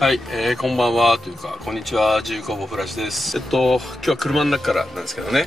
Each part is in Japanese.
はい、えー、こんばんは。というかこんにちは。自由工房フラッシュです。えっと今日は車の中からなんですけどね。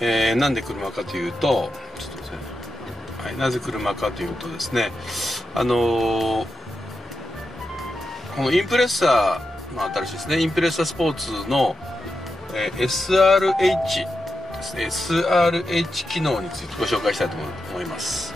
えー、なんで車かというとちょっとですね、はい、なぜ車かというとですねあのー、このインプレッサーの新しいですね。インプレッサースポーツの、えー、SRH ですね。SRH 機能についてご紹介したいと思います。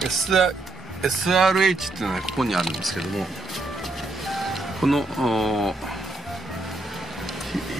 SR SRH っていうのはここにあるんですけどもこの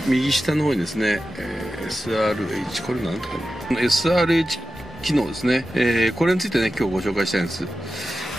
右下の方にですね、えー、SRH これなんとかな SRH 機能ですね、えー、これについてね今日ご紹介したいんです。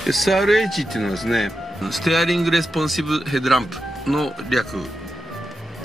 SRH っていうのはですねステアリングレスポンシブヘッドランプの略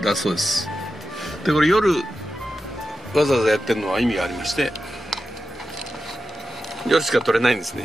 だそうです。でこれ夜わざわざやってるのは意味がありまして夜しか撮れないんですね。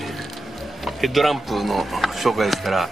ヘッドランプの紹介ですから。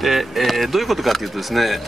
で、えー、どういうことかというとですね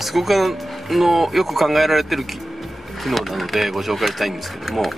すごくのよく考えられてる機能なのでご紹介したいんですけども。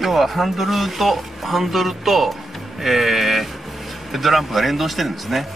要はハンドルとハンドルと、えー、ヘッドランプが連動してるんですね。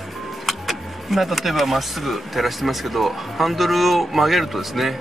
今例えばまっすぐ照らしてますけどハンドルを曲げるとですね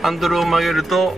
ハンドルを曲げると、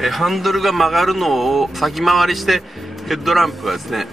え、ハンドルが曲がるのを先回りしてヘッドランプがですね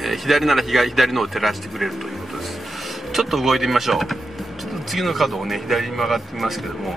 えー、左なら左のを照らしてくれるということです。ちょっと動いてみましょう。ちょっと次の角をね左に曲がってみますけども、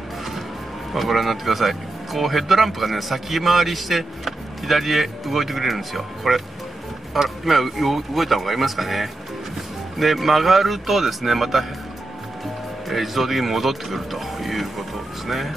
まあ、ご覧になってください。こうヘッドランプがね先回りして左へ動いてくれるんですよ。これあら今動いたのがありますかね。で曲がるとですねまた、えー、自動的に戻ってくるということですね。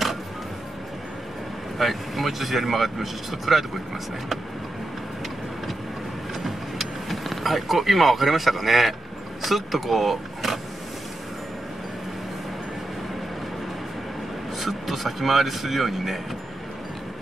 はい。もう一度左曲がってみましょう。ちょっと暗いところ行きますね。はいこ今分かりましたかね？スッとこうスッと先回りするようにね、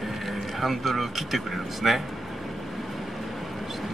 えー、ハンドルを切ってくれるんですね。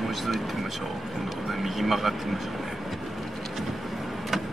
もう一度行ってみましょう。今度これ右曲がってみましょう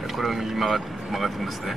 ね。これを右曲が曲がってみますね。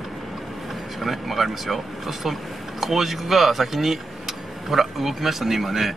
ですかね？曲がりますよ。そうすると後軸が先にほら動きましたね今ね。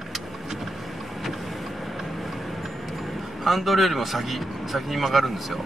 ハンドルよりも先先に曲がるんですよ、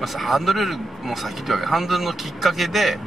まあ、ハンドルよりも先ってわけ。ハンドルのきっかけで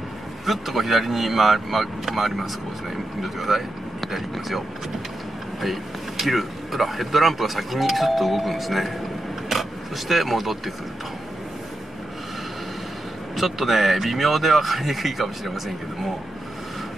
ぐっとこう左に回回回ります。こうですね。見てください。左行きますよ。はい。切る。ほらヘッドランプが先にスッと動くんですね。そして戻ってくると。ちょっとね微妙で分かりにくいかもしれませんけども、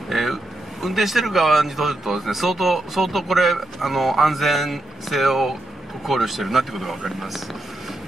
えー、運転してる側にとるとですね相当相当これあの安全性を考慮してるなってことが分かります。そ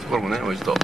こもねもう一度。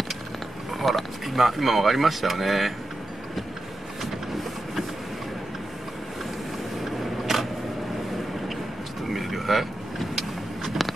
ほら今今分かりましたよね。ちょっと見ててください。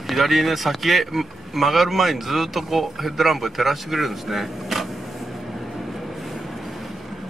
左ね先へ曲がる前にずっとこうヘッドランプで照らしてくれるんですね。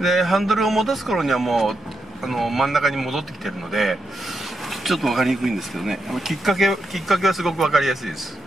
でハンドルを戻す頃にはもうあの真ん中に戻ってきてるのでちょっと分かりにくいんですけどね。きっかけきっかけはすごく分かりやすいです。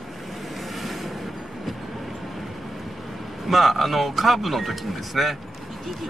まああのカーブの時にですね、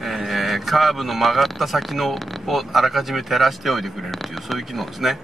えー、カーブの曲がった先のをあらかじめ照らしておいてくれるというそういう機能ですね。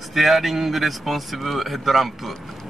ステアリングレスポンシブヘッドランプ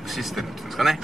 システムっていうんですかね。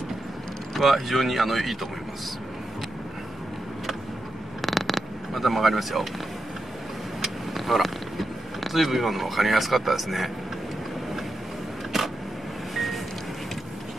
は非常にあのいいと思います。また曲がりますよ。ほら随分今の分かりやすかったですね。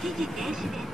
停止です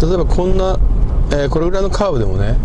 例えばこんな、えー、これぐらいのカーブでもね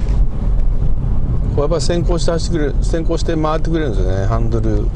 こうやっぱ先行して走ってくれる先行して回ってくれるんですよね。ハンドル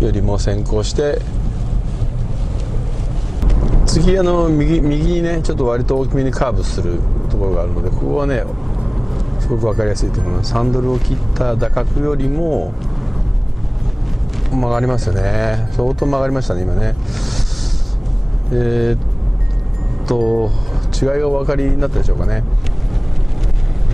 よりも先行して。次あの右右にねちょっと割と大きめにカーブするところがあるのでここはねすごく分かりやすいと思います。ハンドルを切った打角よりも曲がりますよね。相当曲がりましたね今ね。えー、っと違いがお分かりになったでしょうかね。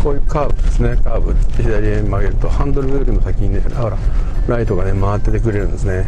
こういうカーブですね。カーブ左へ曲げるとハンドルよりも先にねほらライトがね回っててくれるんですね。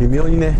微妙にね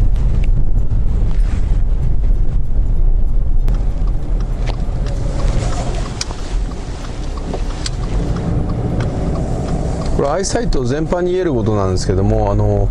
これアイサイト全般に言えることなんですけどもあの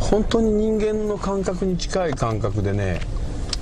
本当に人間の感覚に近い感覚でね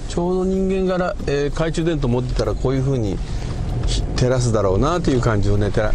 ちょうど人間が、えー、懐中電灯持ってたらこういう風に照らすだろうなという感じをね照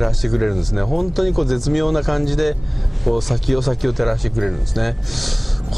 らしてくれるんですね。本当にこう絶妙な感じでこう先を先を照らしてくれるんですね。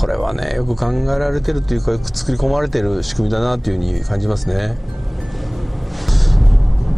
これはねよく考えられてるというかよく作り込まれてる仕組みだなというふうに感じますね。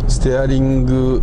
ステアリング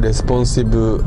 レスポンシブ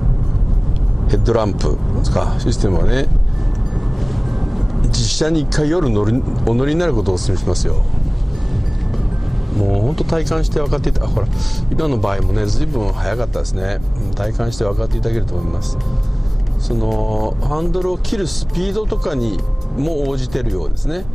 ヘッドランプですかシステムはね実車に1回夜乗りお乗りになることをお勧めしますよ。もうほんと体感して分かっていたほら今の場合もね随分早かったですね。体感して分かっていただけると思います。そのハンドルを切るスピードとかにも応じてるようですね。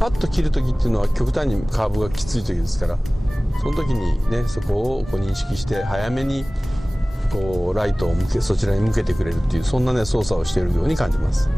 パッと切る時っていうのは極端にカーブがきつい時ですからその時にねそこをこう認識して早めにこうライトを向けそちらに向けてくれるっていうそんなね操作をしているように感じます。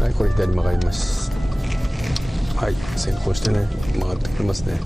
はいこれ左曲がります。はい先行してね曲がってくれますね。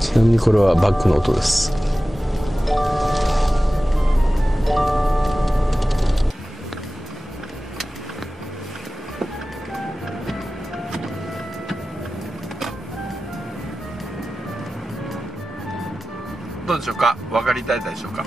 ちなみにこれはバックの音です。でしょうか？分かりいただいたでしょうか？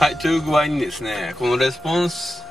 はいという具合にですねこのレスポンス、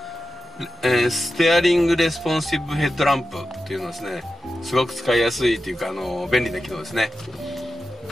えー、ステアリングレスポンシブヘッドランプっていうのはですねすごく使いやすいというかあの便利な機能ですね。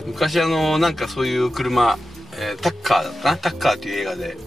昔あのなんかそういう車、えー、タッカーだったな？タッカーっていう映画で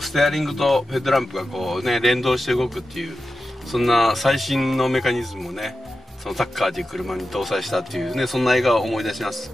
ステアリングとヘッドランプがこうね連動して動くっていうそんな最新のメカニズムをねそのタッカーという車に搭載したっていうねそんな映画を思い出します。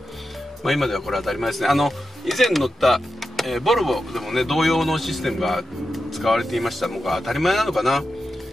まあ、今ではこれ当たり前ですね。あの以前乗った、えー、ボルボでもね同様のシステムが使われていました僕は当たり前なのかな。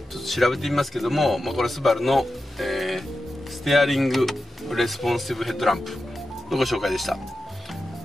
ちょっと調べてみますけども、まあ、これスバルの、えー、ステアリングレスポンシブヘッドランプ。のご紹介でした。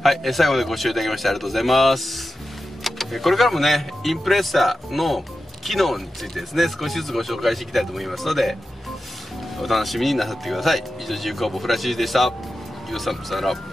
はい、えー、最後までご視聴いただきましてありがとうございます、えー、これからもねインプレッサの機能についてですね少しずつご紹介していきたいと思いますのでお楽しみになさってください。以上自由工房フラッシュでした。ゆうさんさよなら。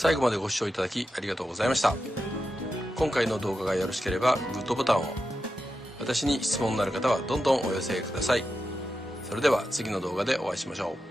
最後までご視聴いただきありがとうございました。今回の動画がよろしければグッドボタンを。私に質問のある方はどんどんお寄せください。それでは次の動画でお会いしましょう。